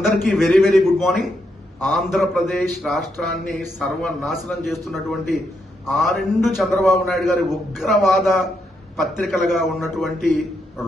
అందరికీ very very good morning. Andhra Pradesh రాష్ట్రాన్ని సర్వనాశనం చేస్తున్నటువంటి ఆ రెండు చంద్రబాబు నాయుడు గారి ఉగ్రవాద పత్రికలుగా ఉన్నటువంటి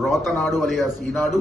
రోతనాడు అలియాస్ ఈనాడు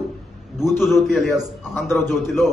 బూతు జ్యోతి అలియాస్ ఆంధ్రజ్యోతిలో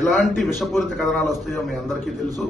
ఎలాంటి విషపూరిత కథనాలు వస్తాయో మీ అందరికీ తెలుసు.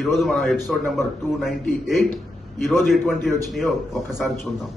ఈరోజు మన episode number two ninety eight. ఈరోజు ఎటువంటివి వచ్చినాయో ఒక్కసారి చూద్దాం.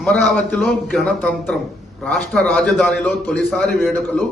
అమరావతిలో గణతంత్రం రాష్ట్ర రాజధానిలో తొలిసారి వేడుకలు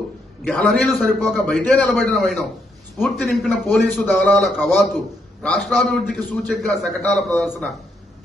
గ్యాలరీలు సరిపోక బయటే నిలబడిన వైనం. స్ఫూర్తి నింపిన పోలీసు దళాల కవాతు. రాష్ట్రాభివృద్ధికి సూచకగా శకటాల ప్రదర్శన.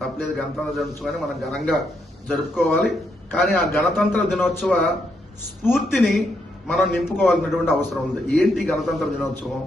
తప్పలేదు గణతంత్ర దినోత్సవాన్ని మనం ఘనంగా జరుపుకోవాలి. కానీ ఆ గణతంత్ర దినోత్సవ స్ఫూర్తిని మనం నింపుకోవాల్సినటువంటి అవసరం ఉంది. ఏంటి గణతంత్ర దినోత్సవం?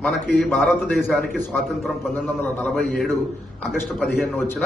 మనకి భారతదేశానికి స్వాతంత్రం పంతొమ్మిది వందల నలభై ఏడు ఆగస్టు పదిహేను వచ్చిన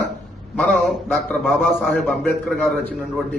మనం డాక్టర్ బాబాసాహెబ్ అంబేద్కర్ గారు రచించినటువంటి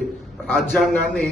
రాజ్యాంగాన్ని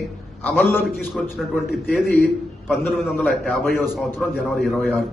అమల్లోకి తీసుకొచ్చినటువంటి తేదీ పంతొమ్మిది వందల యాభైవ సంవత్సరం జనవరి ఇరవై ఆరు.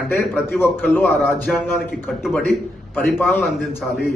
అంటే ప్రతి ఒక్కళ్ళు ఆ రాజ్యాంగానికి కట్టుబడి పరిపాలన అందించాలి.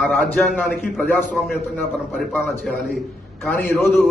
ఆ రాజ్యాంగానికి ప్రజాస్వామ్యతంగా మనం పరిపాలన చేయాలి. కానీ ఈరోజు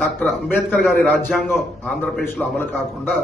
డాక్టర్ అంబేద్కర్ గారి రాజ్యాంగం ఆంధ్రప్రదేశ్లో అమలు కాకుండా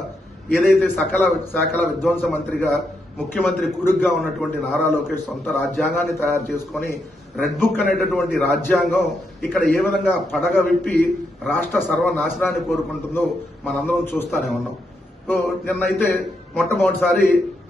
ఏదైతే సకల శాఖల విధ్వంస మంత్రిగా ముఖ్యమంత్రి కుడుగ్గా ఉన్నటువంటి నారా లోకేష్ సొంత రాజ్యాంగాన్ని తయారు చేసుకొని రెడ్ బుక్ అనేటటువంటి రాజ్యాంగం ఇక్కడ ఏ విధంగా పడగ విప్పి రాష్ట్ర సర్వనాశనాన్ని కోరుకుంటుందో మనందరం చూస్తానే ఉన్నాం. సో నిన్నైతే మొట్టమొదటిసారి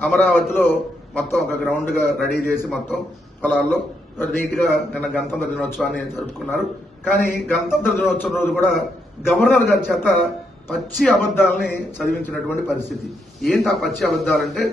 అమరావతిలో మొత్తం ఒక గ్రౌండ్గా రెడీ చేసి మొత్తం పొలాల్లో నీట్గా నిన్న గణతంత్ర దినోత్సవాన్ని జరుపుకున్నారు. కానీ గణతంత్ర దినోత్సవం రోజు కూడా గవర్నర్ గారి చేత పచ్చి అబద్దాలని చదివించినటువంటి పరిస్థితి. ఏంటి ఆ పచ్చి అబద్దాలంటే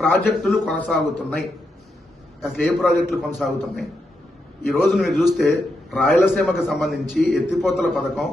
ప్రాజెక్టులు కొనసాగుతున్నాయి. అసలు ఏ ప్రాజెక్టులు కొనసాగుతున్నాయి? ఈ రోజు మీరు చూస్తే రాయలసీమకు సంబంధించి ఎత్తిపోతల పథకం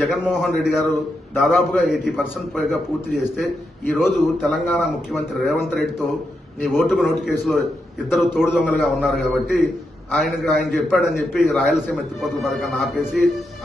జగన్మోహన్ రెడ్డి గారు దాదాపుగా ఎయిటీ పర్సెంట్ పైగా పూర్తి చేస్తే ఈ రోజు తెలంగాణ ముఖ్యమంత్రి రేవంత్ రెడ్డితో నీ ఓటుకు నోటు కేసులో ఇద్దరు తోడు దొంగలుగా ఉన్నారు కాబట్టి ఆయన ఆయన చెప్పాడని చెప్పి రాయలసీమ ఎత్తిపోతల పథకాన్ని ఆపేసి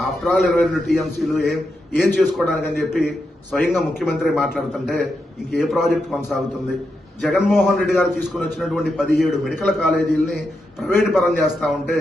ఆఫ్టర్ ఆల్ ఇరవై రెండు టీఎంసీలు ఏం ఏం చేసుకోవడానికి అని చెప్పి స్వయంగా ముఖ్యమంత్రి మాట్లాడుతుంటే ఇంకే ప్రాజెక్ట్ కొనసాగుతుంది. జగన్మోహన్ రెడ్డి గారు తీసుకుని వచ్చినటువంటి పదిహేడు మెడికల్ కాలేజీలని ప్రైవేట్ పరం చేస్తా ఉంటే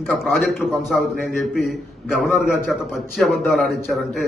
ఇంకా ప్రాజెక్టులు కొనసాగుతున్నాయని చెప్పి గవర్నర్ గారి చేత పచ్చి అబద్దాలు ఆడిచ్చారంటే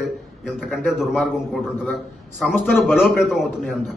ఇంతకంటే దుర్మార్గం ఇంకోటి ఉంటుందా? సంస్థలు బలోపేతం అవుతున్నాయంట.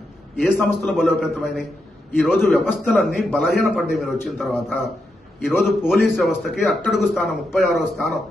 ఏ సంస్థలు బలోపేతమైనవి ఈ రోజు వ్యవస్థలన్నీ బలహీనపడ్డాయి మీరు వచ్చిన తర్వాత. ఈరోజు పోలీస్ వ్యవస్థకి అట్టడుగు స్థానం ముప్పై ఆరో స్థానం.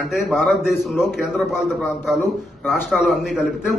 అంటే భారతదేశంలో కేంద్రపాలిత ప్రాంతాలు రాష్ట్రాలు అన్ని కలిపితే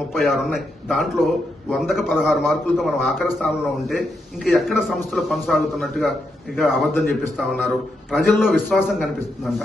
ముప్పై ఆరు ఉన్నాయి. దాంట్లో వందకు పదహారు మార్కులతో మనం ఆఖరి స్థానంలో ఉంటే ఇంకా ఎక్కడ సంస్థలు కొనసాగుతున్నట్టుగా ఇంకా అబద్ధం చెప్పిస్తా ఉన్నారు. ప్రజల్లో విశ్వాసం కనిపిస్తుందంట.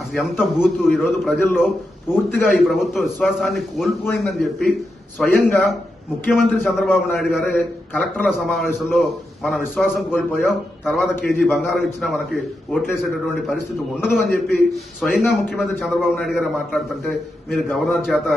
అసలు ఎంత బూతు. ఈరోజు ప్రజల్లో పూర్తిగా ఈ ప్రభుత్వం విశ్వాసాన్ని కోల్పోయిందని చెప్పి స్వయంగా ముఖ్యమంత్రి చంద్రబాబు నాయుడు గారే కలెక్టర్ల సమావేశంలో మన విశ్వాసం కోల్పోయాం. తర్వాత కేజీ బంగారం ఇచ్చినా మనకి ఓట్లేసేటటువంటి పరిస్థితి ఉండదు అని చెప్పి స్వయంగా ముఖ్యమంత్రి చంద్రబాబు నాయుడు గారే మాట్లాడుతుంటే మీరు గవర్నర్ చేత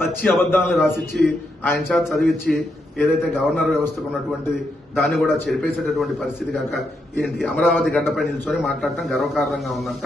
పచ్చి అబద్దాలను రాసిచ్చి ఆయన చేత చదివించి ఏదైతే గవర్నర్ వ్యవస్థకు ఉన్నటువంటి దాన్ని కూడా చెరిపేసేటటువంటి పరిస్థితి కాక ఏంటి? అమరావతి గడ్డపై నిల్చొని మాట్లాడటం గర్వకారణంగా ఉందంట.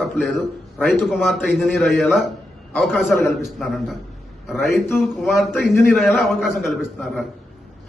తప్పులేదు. రైతు కుమార్తె ఇంజనీర్ అయ్యేలా అవకాశాలు కల్పిస్తున్నారంట. రైతు కుమార్తె ఇంజనీర్ అయ్యేలా అవకాశం కల్పిస్తున్నారా?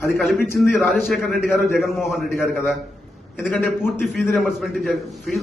అది కల్పించింది రాజశేఖర్ రెడ్డి గారు జగన్మోహన్ రెడ్డి గారు కదా. ఎందుకంటే పూర్తి ఫీజు రియంబర్స్మెంట్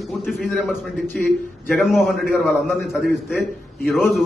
పూర్తి ఫీజు రియంబర్స్మెంట్ ఇచ్చి జగన్మోహన్ రెడ్డి గారు వాళ్ళందరినీ చదివిస్తే ఈ రోజు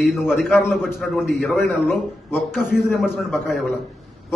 ఈ నువ్వు అధికారంలోకి వచ్చినటువంటి ఇరవై నెలలో ఒక్క ఫీజు రియంబర్స్మెంట్ బకాయి ఇవ్వాల.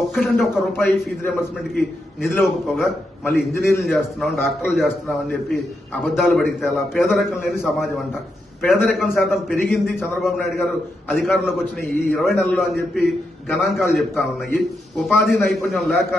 ఒక్కటంటే ఒక్క రూపాయి ఫీజు రియంబర్స్మెంట్కి నిధులు ఇవ్వకపోగా మళ్ళీ ఇంజనీర్లు చేస్తున్నాం డాక్టర్లు చేస్తున్నాం అని చెప్పి అబద్దాలు పడిగితే అలా పేదరికం లేని సమాజం అంట. పేదరికం శాతం పెరిగింది చంద్రబాబు నాయుడు గారు అధికారంలోకి వచ్చిన ఈ ఇరవై నెలల్లో అని చెప్పి గణాంకాలు చెప్తా ఉన్నాయి. ఉపాధి నైపుణ్యం లేక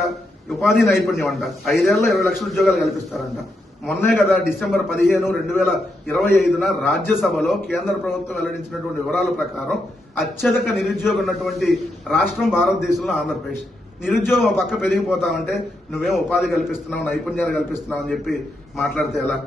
ఉపాధి నైపుణ్యం అంట. ఐదేళ్ళ ఇరవై లక్షల ఉద్యోగాలు కల్పిస్తారంట. మొన్నే కదా డిసెంబర్ పదిహేను రెండు వేల ఇరవై ఐదున రాజ్యసభలో కేంద్ర ప్రభుత్వం వెల్లడించినటువంటి వివరాల ప్రకారం అత్యధిక నిరుద్యోగం ఉన్నటువంటి రాష్ట్రం భారతదేశంలో ఆంధ్రప్రదేశ్. నిరుద్యోగం పక్క పెరిగిపోతా ఉంటే నువ్వేం ఉపాధి కల్పిస్తున్నావు నైపుణ్యాలు కల్పిస్తున్నావు అని చెప్పి మాట్లాడితే ఎలా?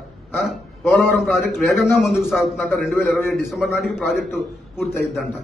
పోలవరం ప్రాజెక్టు వేగంగా ముందుకు సాగుతుందంట. రెండు వేల ఇరవై డిసెంబర్ నాటికి ప్రాజెక్టు పూర్తి అయిద్దంట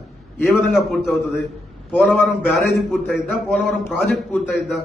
ఏ విధంగా పూర్తి అవుతుంది పోలవరం బ్యారేజీ పూర్తి అయిద్దా పోలవరం ప్రాజెక్ట్ పూర్తి అయిద్దా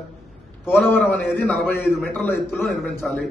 పోలవరం అనేది నలభై ఐదు మీటర్ల ఎత్తులో నిర్మించాలి.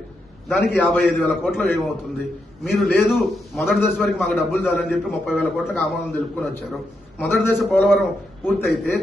దానికి యాభై ఐదు వేల కోట్ల వ్యయం అవుతుంది. మీరు లేదు మొదటి దశ వరకు మాకు డబ్బులు చాలని చెప్పి ముప్పై వేల కోట్లకు ఆమోదం తెలుపుకొని వచ్చారు. మొదటి దశ పోలవరం పూర్తయితే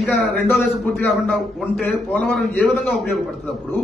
ఇంకా రెండో దశ పూర్తి కాకుండా ఉంటే పోలవరం ఏ విధంగా ఉపయోగపడుతుంది అప్పుడు?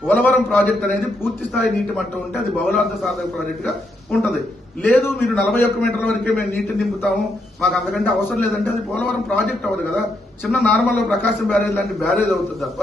పోలవరం ప్రాజెక్ట్ అనేది పూర్తి స్థాయి నీటి మట్టం ఉంటే అది బహుళార్థ సాధక ప్రాజెక్ట్గా ఉంటది. లేదు మీరు నలభై ఒక్క మీటర్ల వరకే మేము నీటిని నింపుతాము. మాకు అంతకంటే అవసరం లేదంటే అది పోలవరం ప్రాజెక్ట్ అవ్వదు కదా. చిన్న నార్మల్ ప్రకాశం బ్యారేజ్ లాంటి బ్యారేజ్ అవుతుంది తప్ప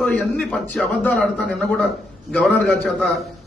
సో ఇవన్నీ పచ్చి అబద్దాలు ఆడతా. నిన్న కూడా గవర్నర్ గారి చేత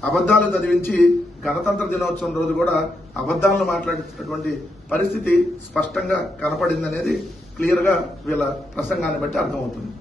అబద్దాలు చదివించి గణతంత్ర దినోత్సవం రోజు కూడా అబద్దాలను మాట్లాడేటటువంటి పరిస్థితి స్పష్టంగా కనపడిందనేది క్లియర్గా వీళ్ళ ప్రసంగాన్ని బట్టి అర్థమవుతుంది.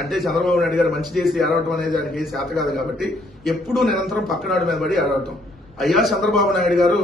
అంటే చంద్రబాబు నాయుడు గారు మంచి చేసి ఏడవటం అనేది ఆయనకి శాత కాదు కాబట్టి ఎప్పుడూ నిరంతరం పక్కనాడు మీద పడి ఏడవటం. అయ్యా చంద్రబాబు నాయుడు గారు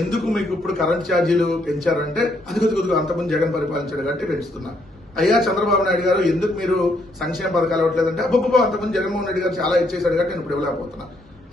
ఎందుకు మీకు ఇప్పుడు కరెంట్ ఛార్జీలు పెంచారంటే అది అంతకుముందు జగన్ పరిపాలించాడు కాబట్టి పెంచుతున్నారు అయ్యా చంద్రబాబు నాయుడు గారు ఎందుకు మీరు సంక్షేమ పథకాలు ఇవ్వట్లేదంటే అబ్బబ్బో అంతకుముందు జగన్మోహన్ రెడ్డి గారు చాలా ఇచ్చేశాడు కాబట్టి నేను ఇప్పుడు ఇవ్వలేకపోతున్నా.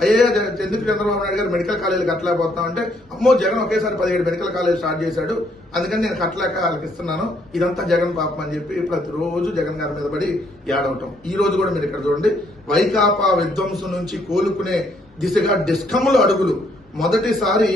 అయ్యా ఎందుకు చంద్రబాబు నాయుడు గారు మెడికల్ కాలేజీలు కట్టలేకపోతున్నాం అంటే అమ్మో జగన్ ఒకేసారి పదిహేడు మెడికల్ కాలేజ్ స్టార్ట్ చేశాడు అందుకని నేను కట్టలేక వాళ్ళకి ఇస్తున్నాను ఇదంతా జగన్ పాపం అని చెప్పి ప్రతిరోజు జగన్ గారి మీద పడి ఏడవటం. ఈ రోజు కూడా మీరు ఇక్కడ చూడండి వైకాపా విధ్వంసం నుంచి కోలుకునే దిశగా డిస్కములు అడుగులు. మొదటిసారి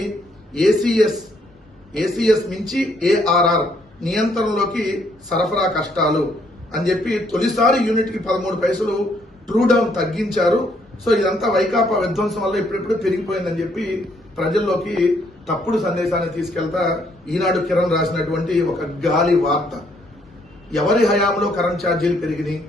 ఏసీఎస్ ఏసీఎస్ మించి ఏఆర్ఆర్ నియంత్రణలోకి సరఫరా కష్టాలు అని చెప్పి తొలిసారి యూనిట్కి పదమూడు పైసలు ట్రూ డౌన్ తగ్గించారు. సో ఇదంతా వైకాపా విధ్వంసం వల్ల ఇప్పుడిప్పుడు పెరిగిపోయిందని చెప్పి ప్రజల్లోకి తప్పుడు సందేశాన్ని తీసుకెళ్తా ఈనాడు కిరణ్ రాసినటువంటి ఒక గాలి వార్త. ఎవరి హయాంలో కరెంట్ ఛార్జీలు పెరిగినాయి?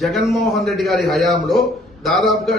జగన్మోహన్ రెడ్డి గారి హయాంలో దాదాపుగా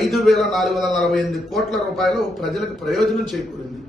ఐదు వేల నాలుగు వందల నలభై ఎనిమిది కోట్ల రూపాయలు ప్రజలకు ప్రయోజనం చేకూరింది.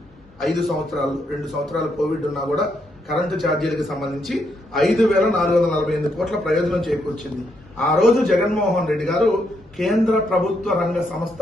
ఐదు సంవత్సరాలు రెండు సంవత్సరాలు కోవిడ్ ఉన్నా కూడా కరెంటు ఛార్జీలకు సంబంధించి ఐదు వేల నాలుగు వందల నలభై ఎనిమిది కోట్ల ప్రయోజనం చేకూర్చింది. ఆ రోజు జగన్మోహన్ రెడ్డి గారు కేంద్ర ప్రభుత్వ రంగ సంస్థ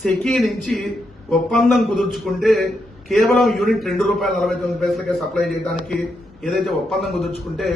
సెకీ నుంచి ఒప్పందం కుదుర్చుకుంటే కేవలం యూనిట్ రెండు రూపాయల నలభై తొమ్మిది పైసలకే సప్లై చేయడానికి ఏదైతే ఒప్పందం కుదుర్చుకుంటే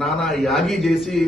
నానా యాగి చేసి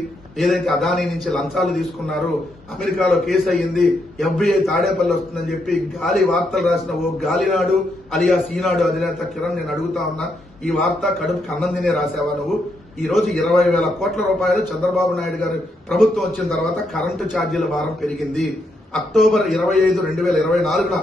ఏదైతే అదానీ నుంచి లంచాలు తీసుకున్నారో అమెరికాలో కేసు అయ్యింది ఎఫ్బిఐ తాడేపల్లి వస్తుందని చెప్పి గాలి వార్తలు రాసిన ఓ గాలినాడు అలియాస్ ఈనాడు అధినేత కిరణ్ నేను అడుగుతా ఉన్నా ఈ వార్త కడుపు అన్నం తినే రాసావా నువ్వు? ఈ రోజు ఇరవై వేల కోట్ల రూపాయలు చంద్రబాబు నాయుడు గారు ప్రభుత్వం వచ్చిన తర్వాత కరెంటు ఛార్జీల భారం పెరిగింది. అక్టోబర్ ఇరవై ఐదు రెండు వేల ఇరవై నాలుగున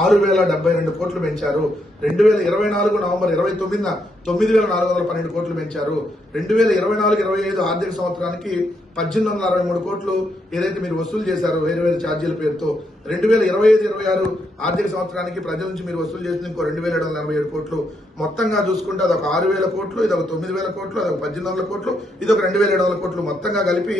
ఆరు వేల డెబ్బై రెండు కోట్లు పెంచారు. రెండు వేల ఇరవై నాలుగు నవంబర్ ఇరవై తొమ్మిదిన తొమ్మిది వేల నాలుగు వందల పన్నెండు కోట్లు పెంచారు. రెండు వేల ఇరవై నాలుగు ఇరవై ఐదు ఆర్థిక సంవత్సరానికి పద్దెనిమిది వందల అరవై మూడు కోట్లు ఏదైతే మీరు వసూలు చేశారు వేరు వేరు ఛార్జీల పేరుతో రెండు వేల ఇరవై ఐదు ఇరవై ఆరు ఆర్థిక సంవత్సరానికి ప్రజల నుంచి మీరు వసూలు చేసింది ఇంకో రెండు వేల ఏడు వందల ఎనభై ఏడు కోట్లు. మొత్తంగా చూసుకుంటే అదొక ఆరు వేల కోట్లు ఇది ఒక తొమ్మిది వేల కోట్లు అదొక పద్దెనిమిది వందల కోట్లు ఇది ఒక రెండు వేల ఏడు వందల కోట్లు మొత్తంగా కలిపి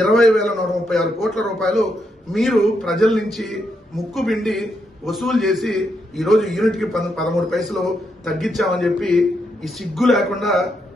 ఇరవై వేల నూట ముప్పై ఆరు కోట్ల రూపాయలు మీరు ప్రజల నుంచి ముక్కు పిండి వసూలు చేసి ఈ రోజు యూనిట్కి పద- పదమూడు పైసలు తగ్గించామని చెప్పి ఈ సిగ్గు లేకుండా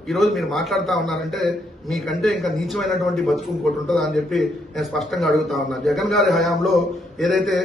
ఈరోజు మీరు మాట్లాడుతూ ఉన్నారంటే మీకంటే ఇంకా నీచమైనటువంటి బతుకు ఇంకోటి ఉంటుందా అని చెప్పి నేను స్పష్టంగా అడుగుతా ఉన్నా. జగన్ గారి హయాంలో ఏదైతే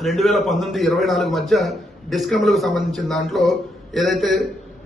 రెండు వేల పంతొమ్మిది ఇరవై నాలుగు మధ్య డిస్కమ్లకు సంబంధించిన దాంట్లో ఏదైతే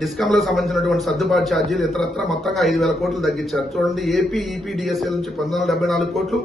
డిస్కమ్లకు సంబంధించినటువంటి సర్దుబాటు ఛార్జీలు ఇతరత్ర మొత్తంగా ఐదు వేల కోట్లు తగ్గించారు. చూడండి ఏపీ ఈపీడీఎస్ఎల్ నుంచి పంతొమ్మిది వందల డెబ్బై నాలుగు కోట్లు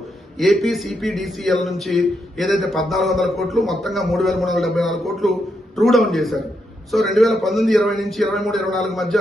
ఏపీ సిపిడిసిఎల్ నుంచి ఏదైతే పద్నాలుగు వందల కోట్లు మొత్తంగా మూడు వేల మూడు వందల డెబ్బై నాలుగు కోట్లు ట్రూ డౌన్ చేశారు. సో రెండు వేల పంతొమ్మిది ఇరవై నుంచి ఇరవై మూడు ఇరవై నాలుగు మధ్య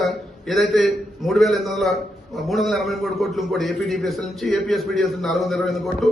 ఏదైతే మూడు వేల ఎనిమిది వందల మూడు వందల ఎనభై మూడు కోట్లు ఇంకోటి ఏపీడీపీఎస్ఎల్ నుంచి ఏపీఎస్పీడిఎస్ నాలుగు వందల ఇరవై ఎనిమిది కోట్లు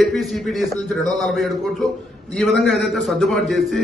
ఏపీసీపీడీఎస్ఎల్ నుంచి రెండు వందల నలభై ఏడు కోట్లు ఈ విధంగా ఏదైతే సర్దుబాటు చేసి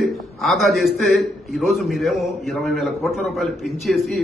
ఆదా చేస్తే ఈరోజు మీరేమో ఇరవై వేల కోట్ల రూపాయలు పెంచేసి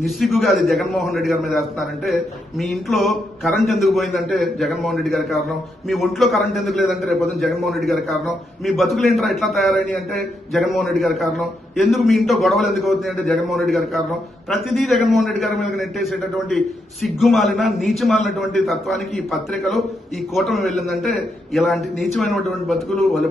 నిస్సిగ్గుగా అది జగన్మోహన్ రెడ్డి గారి మీద వేస్తున్నారంటే మీ ఇంట్లో కరెంట్ ఎందుకు పోయిందంటే జగన్మోహన్ రెడ్డి గారి కారణం. మీ ఒంట్లో కరెంట్ ఎందుకు లేదంటే రేపు జగన్మోహన్ రెడ్డి గారి కారణం. మీ బతుకులేంట్రా ఎట్లా తయారైనాయి అంటే జగన్మోహన్ రెడ్డి గారి కారణం. ఎందుకు మీ ఇంట్లో గొడవలు ఎందుకు అవుతున్నాయి అంటే జగన్మోహన్ రెడ్డి గారి కారణం. ప్రతిదీ జగన్మోహన్ రెడ్డి గారి మీద నెట్టేసేటటువంటి సిగ్గుమాలిన నీచమాలినటువంటి తత్వానికి ఈ పత్రికలో ఈ కూటమి వెళ్ళిందంటే ఇలాంటి నీచమైనటువంటి బతుకులు వాళ్ళు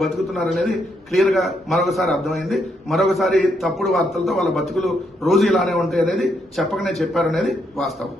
బతుకుతున్నారనేది క్లియర్గా మరొకసారి అర్థమైంది. మరొకసారి తప్పుడు వార్తలతో వాళ్ళ బతుకులు రోజు ఇలానే ఉంటాయి అనేది చెప్పకనే చెప్పారనేది వాస్తవం.